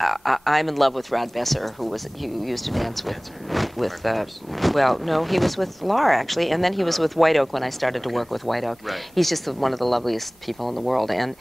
I, I'm in love with Rob Besserer, who was who used to dance with with uh, well, no, he was with Laura actually, and then he was Oh. with White Oak when I started to work with White Oak. Right. He's just one of the loveliest people in the world, and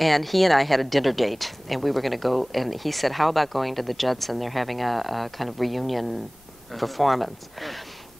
and he and I had a dinner date, and we were going to go, and he said, "How about going to the Judson? They're having a, a kind of reunion Uh-huh. performance."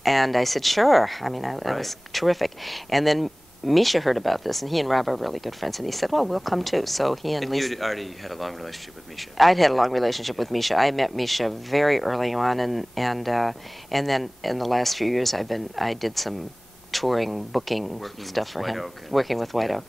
And I said, "Sure." I mean, I, that was terrific. And then Misha heard about this, and he and Rob are really good friends, and he said, "Well, we'll come too." So he and, And Lisa. you already had a long relationship with Misha. I'd had a long relationship with Misha. I met Misha very early on, and and uh, and then in the last few years, I've been I did some touring, booking Working stuff for White him, Oak working with White. Oak,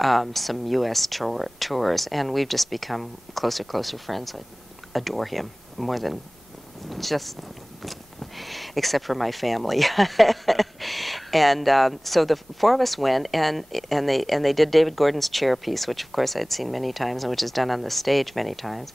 um, some U.S. tour, tours, and we've just become closer, closer friends. I adore him more than just, except for my family. and um, so the four of us went, and and they and they did David Gordon's chair piece, which of course I'd seen many times, and which is done on the stage many times,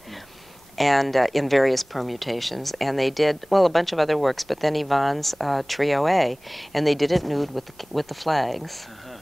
and uh, in various permutations. And they did well a bunch of other works, but then Yvonne's uh, Trio A, and they did it nude with the with the flags. Uh-huh.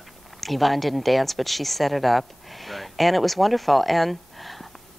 Yvonne didn't dance, but she set it up, Right. and it was wonderful. And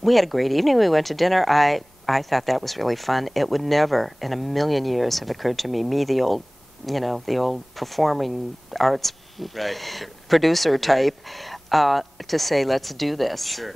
we had a great evening. We went to dinner. I I thought that was really fun. It would never in a million years have occurred to me, me the old, you know, the old performing arts Right. Producer type, uh, to say let's do this. Sure.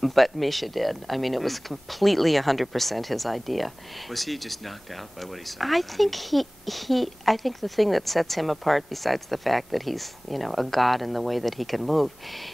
But Misha did. I mean, it was Mm. completely 100% his idea. Was he just knocked out by what he saw? I think he, he, I think the thing that sets him apart, besides the fact that he's, you know, a god in the way that he can move,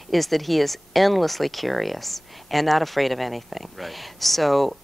is that he is endlessly curious and not afraid of anything. Right. So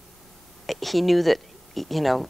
he knew that, you know,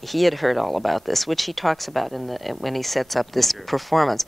he had heard all about this, which he talks about in the when he sets up this Sure. performance.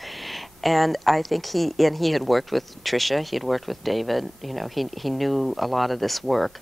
And I think he and he had worked with Trisha, he had worked with David. You know, he he knew a lot of this work,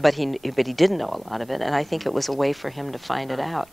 but he but he didn't know a lot of it. And I think it was a way for him to find it out.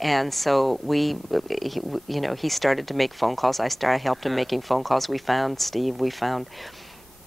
And so we, he, you know, he started to make phone calls. I started, I helped him making phone calls. We found Steve. We found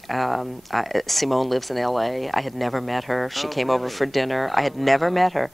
um, I, Simone lives in L.A. I had never met her. She Oh, came over for dinner. I had Oh, never met her,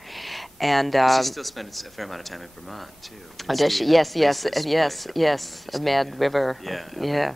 and um, he still spent a fair amount of time in Vermont too. Oh, does she? Yes, yes, uh, yes, place up in yes. Mad River. Yeah. yeah.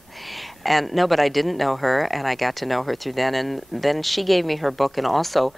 And no, but I didn't know her, and I got to know her through then. And then she gave me her book, and also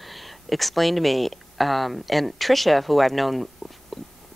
explained to me. Um, and Trisha, who I've known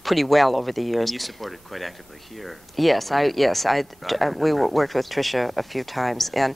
pretty well over the And years, you supported quite actively here. Yes, I yes I Robert uh, we and wo- Robert. worked with Trisha a few times, and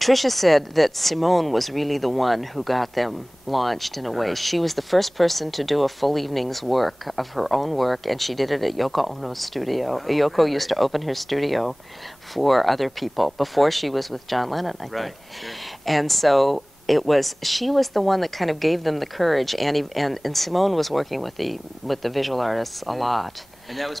Trisha said that Simone was really the one who got them launched in a way. She was the first person to do a full evening's work of her own work, and she did it at Yoko Ono's studio. Oh, Yoko used to open her studio for other people before she was with John Lennon, I think. Right. Sure. And so it was she was the one that kind of gave them the courage, and and and Simone was working with the with the visual artists a Right. lot. And that was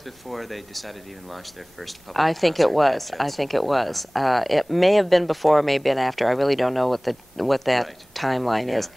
before they decided to even launch their first public I think it was. I think it was. Uh, it may have been before, may have been after. I really don't know what the what that Right. timeline is.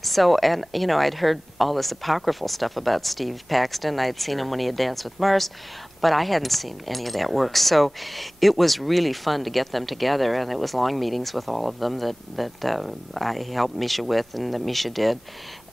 So, and you know, I'd heard all this apocryphal stuff about Steve Paxton. I'd seen him when he had danced with Merce, but I hadn't seen any of that work. So, it was really fun to get them together, and it was long meetings with all of them that that uh, I helped Misha with, and that Misha did,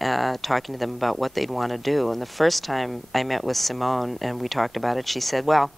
uh, talking to them about what they'd want to do. And the first time I met with Simone and we talked about it, she said, "Well,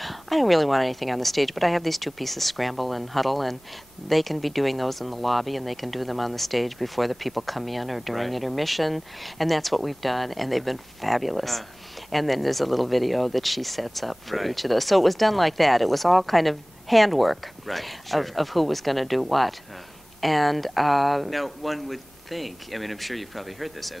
I don't really want anything on the stage, but I have these two pieces, Scramble and Huddle, and they can be doing those in the lobby, and they can do them on the stage before the people come in or during Right. intermission, and that's what we've done, and they've been fabulous." Ah. And then there's a little video that she sets up for Right. each of those. So it was done like that. It was all kind of handwork Right, sure. of, of who was going to do what. Ah. And uh, Now, one would think, I mean, I'm sure you've probably heard this, uh,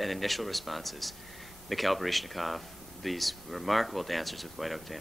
at initial responses, Mikhail Baryshnikov, these remarkable dancers with White Oak, Dan-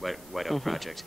White, White Oak Mhm. Project,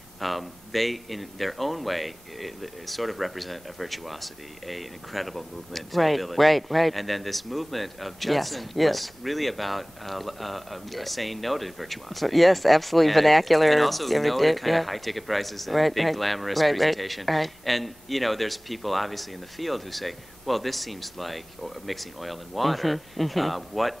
um, they, in their own way, i- i- sort of represent a virtuosity, a, an incredible movement Right, ability. right, right. And then this movement of Yes, Judson yes. was really about uh, uh, a, a saying no to virtuosity. yes, absolutely And- vernacular. And also every no to kind yeah. of high ticket prices and Right, big right, glamorous right, right, presentation. right. And, you know, there's people obviously in the field who say, well, this seems like mixing oil and water. Mhm, mhm. Uh, what,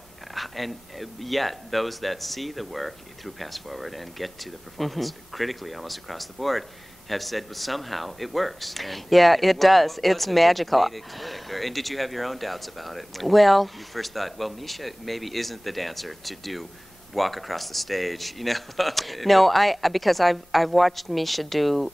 and yet, those that see the work through PASTForward and get to the performance Mhm. critically almost across the board have said, well, somehow it works. And, Yeah, it what- does. what It's it magical. it? Or- And did you have your own doubts about it? when Well- You first thought, well, Misha maybe isn't the dancer to do walk across the stage, you know? No, I I- because I've I've watched Misha do,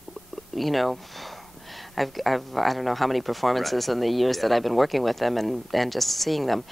you know, I've I've I don't know how many performances Right. in the years that I've been working with them and and just seeing them.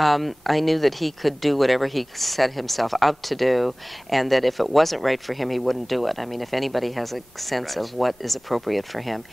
Um, I knew that he could do whatever he set himself up to do, and that if it wasn't right for him, he wouldn't do it. I mean, if anybody has a sense Right. of what is appropriate for him.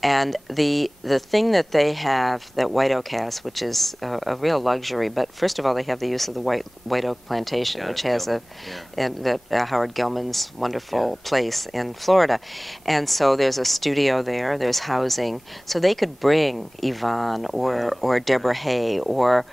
And the the thing that they have that White Oak has, which is a, a real luxury, but first of all, they have the use of the White White Oak Plantation, Yeah, which has a yeah. and that uh, Howard Gilman's wonderful Yeah. place in Florida. And so there's a studio there, there's housing. So they could bring Yvonne or, or Deborah. Hay or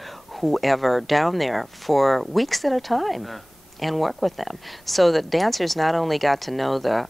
whoever down there for weeks at a time Ah. and work with them. So the dancers not only got to know the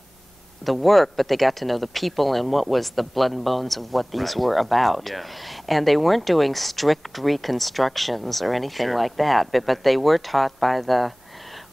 the work, but they got to know the people and what was the blood and bones of what these Right. were about Yeah. and they weren't doing strict reconstructions or anything Sure. like that but but they were taught by the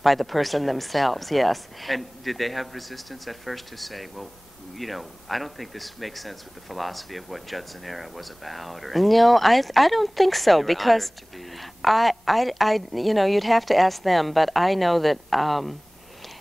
by the person themselves yes And did they have resistance at first to say, well, you know, I don't think this makes sense with the philosophy of what Judson era was about, or anything no i i don't think so because be- I, I i you know you'd have to ask them but i know that um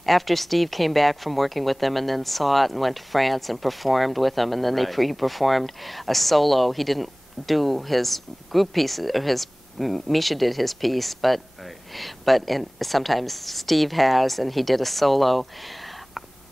after Steve came back from working with them and then saw it and went to France and performed with them and then they Right. pre- he performed a solo he didn't do his group pieces or his Misha did his piece but Right. but and sometimes Steve has, and he did a solo.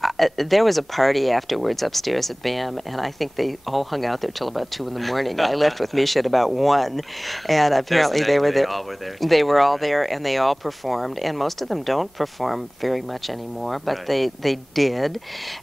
I, there was a party afterwards upstairs at BAM, and I think they all hung out there till about two in the morning. I left with Misha at about one, and apparently the they were there. They all were there. They were all right. there, and they all performed. And most of them don't perform very much anymore, but Right. they they did,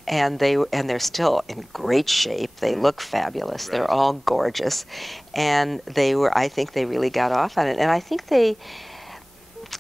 and they and they're still in great shape. They Mm. look fabulous. They're all gorgeous, and they were. I think they really got off on it, and I think they.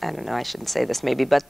I don't know, I shouldn't say this maybe, but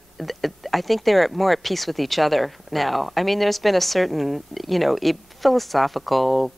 I think they're more at peace with each other now. I mean, there's been a certain, you know, philosophical,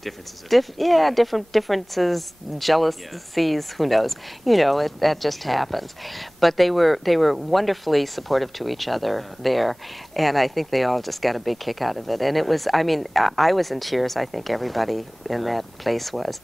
Differences. opinion, yeah, different differences, jealousies, who knows? You know, it, that just happens. But they were they were wonderfully supportive to each other Yeah. there, and I think they all just got a big kick out of it. And it was, I mean, I, I was in tears. I think everybody in Yeah. that place was.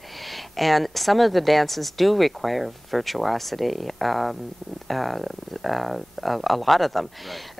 And some of the dances do require virtuosity. Um, uh, uh, a, a lot of them,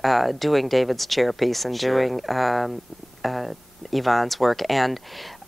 Right. uh, doing David's chair piece and Sure. doing um, uh, Yvonne's work and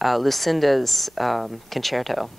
uh, Lucinda's um, concerto,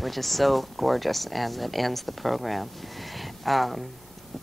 which is so gorgeous and that ends the program. Um,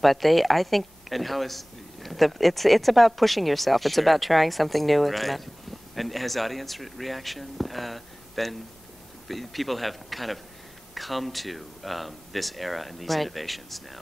but they, I think, And how is? the, it's it's about pushing yourself. It's about trying something new. It's Right. about, And has audience re- reaction uh, been? People have kind of come to um, this era and these Right. innovations now.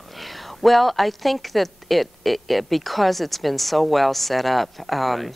Well, I think that it, it, it because it's been so well set up. Um, Right.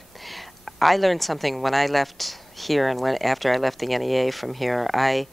I learned something when I left here and when after I left the NEA from here, I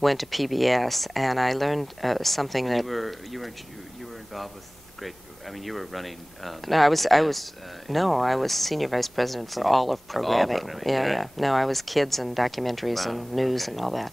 went to PBS and I learned uh, something that You were, you were, in- you were involved with great, I mean, you were running. um, No, I was- I was- uh, no, I was senior vice president for all of of all programming. programming, yeah, right. yeah. No, I was kids and documentaries Wow, and news okay. and all that.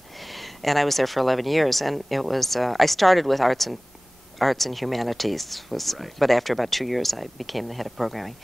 And I was there for 11 years, and it was. Uh, I started with arts and arts and humanities, was, Right. but after about two years, I became the head of programming.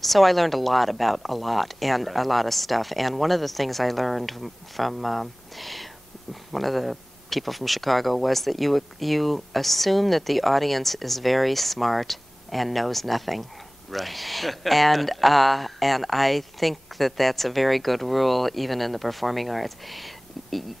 So I learned a lot about a lot and a lot of stuff. And one of the things I learned from, from um, one of the people from Chicago was that you you assume that the audience is very smart and knows nothing Right. and uh, and I think that that's a very good rule, even in the performing arts.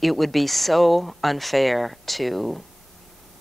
It would be so unfair to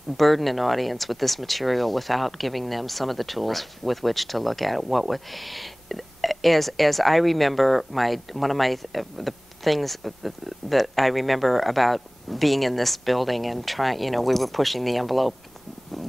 burden an audience with this material without giving them some of the tools Right. with which to look at it. What would, as as I remember, my one of my uh, the things that I remember about being in this building and trying, you know, we were pushing the envelope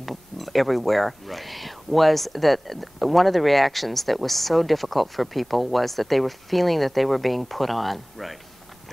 b- everywhere Right. was that one of the reactions that was so difficult for people was that they were feeling that they were being put on. Right.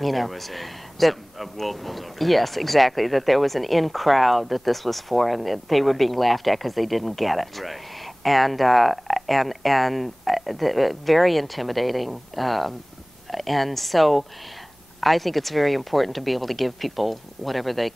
You There know, that- a over. Yes, exactly. That there was an in crowd that this was for, and that they were being laughed at because they didn't get it. Right. And uh, and and uh, the, very intimidating. Um, and so, I think it's very important to be able to give people whatever they,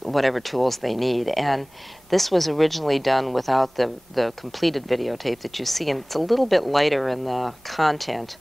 whatever tools they need. And this was originally done without the the completed videotape that you see, and it's a little bit lighter in the content.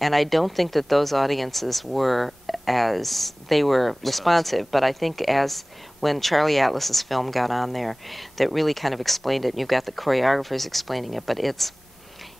And I don't think that those audiences were as they were Responsive. responsive, but I think as when Charlie Atlas's film got on there, that really kind of explained it. And you've got the choreographers explaining it, but it's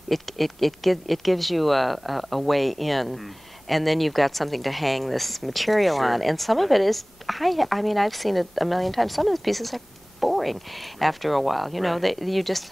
it it it, give, it gives you a, a, a way in, Mm. and then you've got something to hang this material on. And some of it is I I mean I've seen it a million times. Some of the pieces are boring after a while. You know, Right. they, you just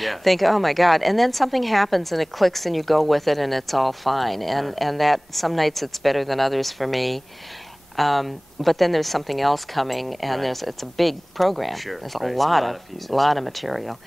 Yeah. think, oh my God, and then something happens and it clicks and you go with it and it's all fine. And Yeah. and that some nights it's better than others for me. Um, but then there's something else coming, and Right. there's it's a big program. Sure, There's a right, it's a lot, lot of, of lot of material,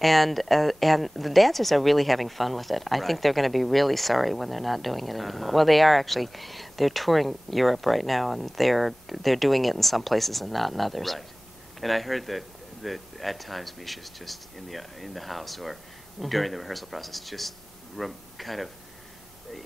and uh, and the dancers are really having fun with it. I think they're going to be really sorry when they're not doing it anymore. Uh-huh. Well, they are actually. They're touring Europe right now, and they're they're doing it in some places and not in others. Right. And I heard that, that at times Misha's just in the, in the house or Mhm. during the rehearsal process, just kind of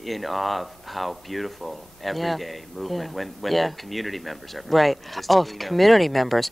in awe of how beautiful everyday movement, yeah, when, when yeah. the community members are Right. Oh, you know, community members.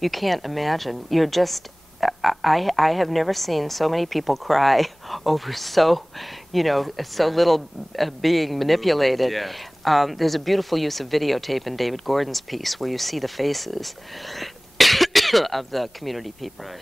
You can't imagine. You're just. I- I, I have never seen so many people cry over so, you know, so little uh, being manipulated. Yeah. Um, there's a beautiful use of videotape in David Gordon's piece where you see the faces of the community people. Right.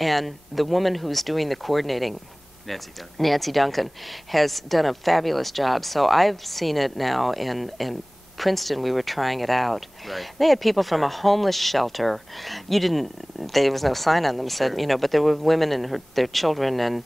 And the woman who's doing the coordinating Nancy Duncan. Nancy Duncan has done a fabulous job. So I've seen it now in, in Princeton. We were trying it out. Right. They had people from a homeless shelter. You didn't. There was no sign on them said Sure. you know, but there were women and her, their children and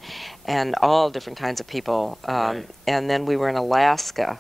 and all different kinds of people. Um, Right. And then we were in Alaska,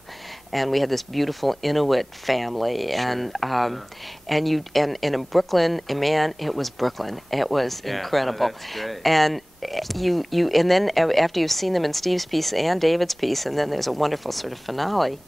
and we had this beautiful Inuit family, and um, Yeah. and you and, and in Brooklyn, eh, man, it was Brooklyn. It was Yeah. Oh, incredible. great. And eh, you you and then after you've seen them in Steve's piece and David's piece, and then there's a wonderful sort of finale.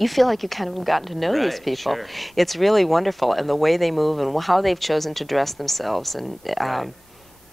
You feel like you've kind of gotten to know these people. sure. It's really wonderful, and the way they move and how they've chosen to dress themselves. And um, Right.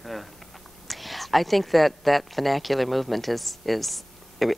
Huh. I think that that vernacular movement is is,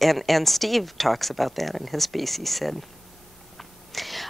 and and Steve talks about that in his piece. He said,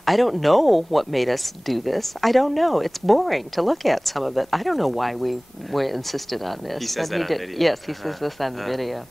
"I don't know what made us do this. I don't know. It's boring to look at some of it. I don't know why we were insisted on this." He says that on did. video. Yes, he Uh-huh. says this on the Uh-huh. video.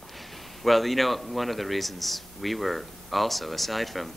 Well, you know, one of the reasons we were also, aside from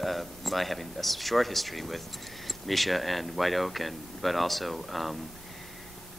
uh, my having a short history with Misha and White Oak, and but also um,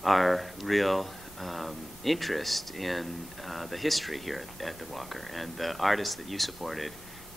our real um, interest in uh, the history here at, at the Walker and the artists that you supported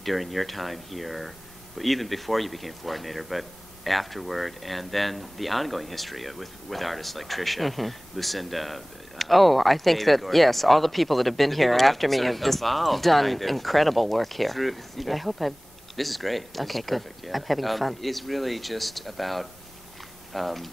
during your time here, even before you became coordinator, but afterward, and then the ongoing history with with artists like Trisha, Mhm. Lucinda. uh, Oh, I think David that Gordon, yes, all the people that have been here after me have just done kind of incredible work here. through- you know, I hope I've This is great. This Okay, is good. perfect, yeah. I'm having Um, fun. It's really just about um,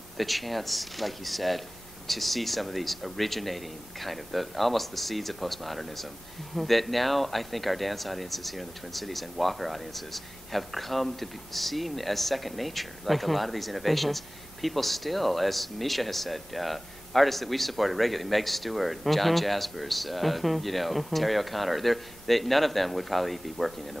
the chance, like you said, to see some of these originating kind of the almost the seeds of postmodernism Mhm. that now I think our dance audiences here in the Twin Cities and Walker audiences have come to be seen as second nature. Like Mhm. a lot of these innovations, people still, as Misha has said, uh, artists that we've supported regularly, Meg Stuart, John Mhm. Jasperse, uh, Mhm. you know, Mhm. Tere O'Connor, they're, none of them would probably be working in the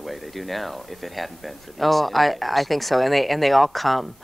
way they do now if it hadn't been for these Oh, I, I think so, and they and they all come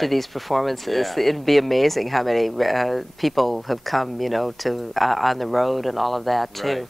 to these performances. Yeah. It'd be amazing how many uh, people have come, you know, to uh, on the road and all of that too.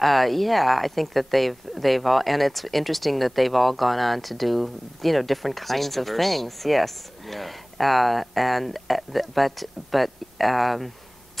Uh, yeah, I think that they've they've all, and it's interesting that they've all gone on to do, you know, different kinds of things. Yes, Yeah. uh, and uh, th- but but um,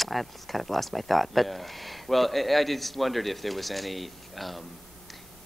I've kind of lost my thought. But yeah. Well, I, I just wondered if there was any. Um,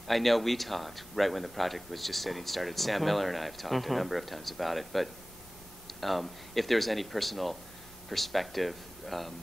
I know we talked right when the project was just getting started. Sam Mhm. Miller and I have talked Mhm. a number of times about it, but um, if there's any personal perspective um,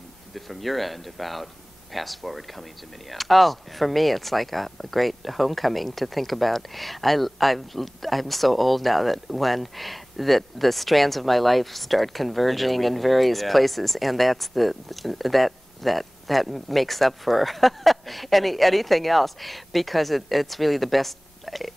from your end about PASTForward coming to Minneapolis. Oh, for me, it's like a, a great homecoming to think about. I, I've, I'm so old now that when that the strands of my life start converging in various yeah. places, and that's the that that that makes up for any anything else, because it, it's really the best.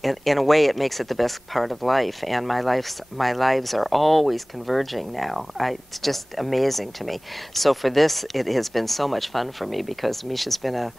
In, in a way, it makes it the best part of life, and my life's my lives are always converging now. I, it's just amazing to me. So for this, it has been so much fun for me because Misha's been a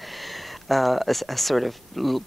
uh, a, a sort of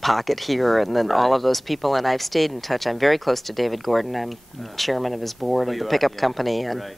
pocket here, and then all of those people, and I've stayed in touch. I'm very close to David Gordon. I'm Ah. chairman of his board of the are, pickup yeah. company, and Right.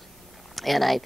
and I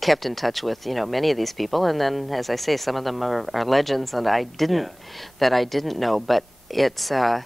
kept in touch with you know many of these people, and then as I say, some of them are, are legends, and I didn't Yeah. that I didn't know, but it's. Uh,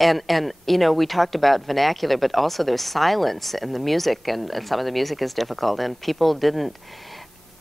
and, and you know we talked about vernacular, but also there's silence in the music, and, and some of the music is difficult, and people didn't.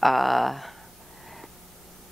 Uh,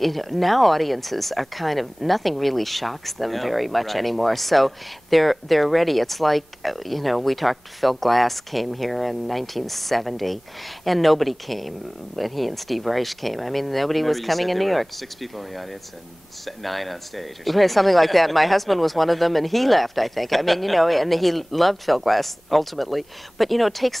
you know, now audiences are kind of nothing really shocks them No, very much right. anymore. So they're they're ready. It's like uh, you know we talked. Phil Glass came here in 1970, and nobody came when he and Steve Reich came. I mean nobody was coming in there New were York. Six people in the audience and nine on stage. Or something, something like that. My husband was one of them, and he left. I think. I mean, you know, and he loved Phil Glass ultimately, but you know, it takes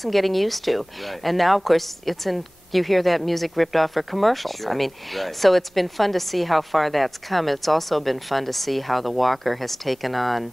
some getting used to. Right. And now, of course, it's in. You hear that music ripped off for commercials. I mean, right. so it's been fun to see how far that's come. It's also been fun to see how the Walker has taken on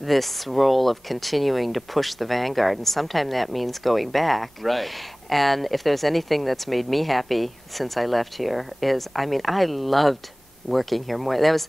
this role of continuing to push the vanguard, and sometimes that means going back. Right. And if there's anything that's made me happy since I left here is, I mean, I loved working here more. That was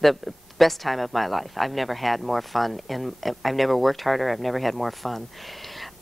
the best time of my life. I've never had more fun, and I've never worked harder. I've never had more fun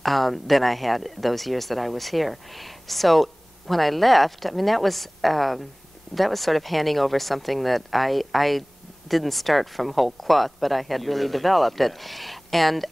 um, than I had those years that I was here. So when I left, I mean, that was um, that was sort of handing over something that I I didn't start from whole cloth, but I had really, really- developed it, and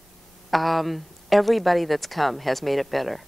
um, everybody that's come has made it better.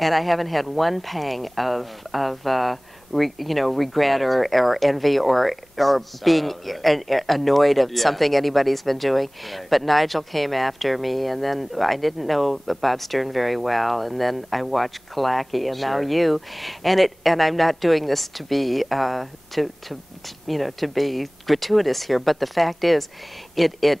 And I haven't had one pang of, of uh, re, you know, regret or, or envy or, or being right. annoyed of Yeah. something anybody's been doing. Right. But Nigel came after me, and then I didn't know Bob Stern very well, and then I watched Killacky, and now you, and it. And I'm not doing this to be, uh, to, to, to, you know, to be gratuitous here, but the fact is, it, it,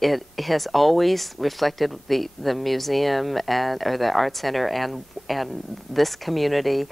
it has always reflected the, the museum and or the art center and and this community.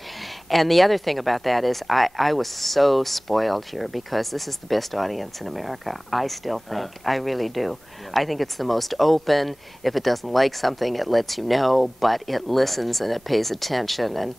And the other thing about that is I, I was so spoiled here because this is the best audience in America. I still think. Ah. I really do. Yeah. I think it's the most open. If it doesn't like something, it lets you know, but it listens and it pays attention. And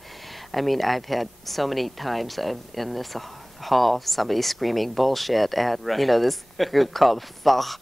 I mean, I've had so many times I've, in this hall somebody screaming bullshit at you know this group called Thah,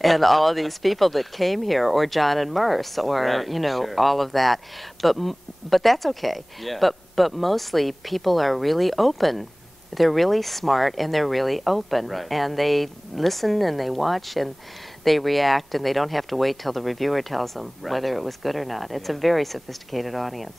and all of these people that came here, or John and Merce, or Right, you know sure. all of that. But but that's okay. Yeah. But but mostly people are really open. They're really smart and they're really open, Right. and they listen and they watch and they react, and they don't have to wait till the reviewer tells them Right. whether it was good or not. It's a very sophisticated audience,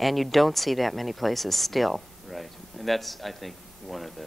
and you don't see that many places still. Right, and that's, I think, one of the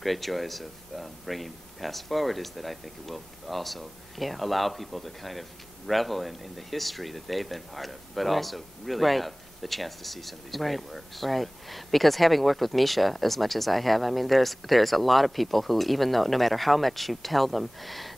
great joys of um, bringing PASTForward is that I think it will also Yeah. allow people to kind of revel in, in the history that they've been part of, but Right. also really Right. have the chance to see some of these Right, great works. right. Because having worked with Misha as much as I have, I mean, there's there's a lot of people who, even though no matter how much you tell them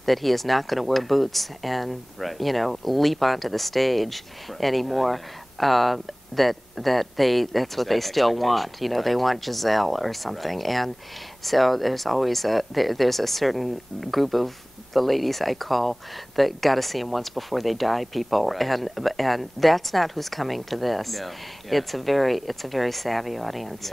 that he is not going to wear boots and Right. you know leap onto the stage Right, yeah, anymore, um, that that they that's what they still want. You know, they want Giselle or something, and so there's always a there, there's a certain group of the ladies I call that got to see him once before they die people, Right. and and that's not who's coming to this. No, yeah. It's a very it's a very savvy audience,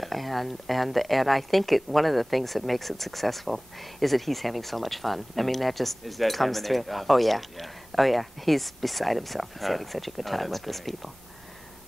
Yeah. and and and I think it, one of the things that makes it successful is that he's having so much fun. I Mm. mean, that just Is that comes through. Oh yeah. Yeah. Oh yeah, he's beside himself. He's Huh. having such a good Oh, time that's with his people.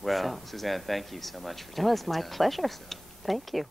Well, So- Suzanne, thank you so much for It was my time. pleasure. So- Thank you.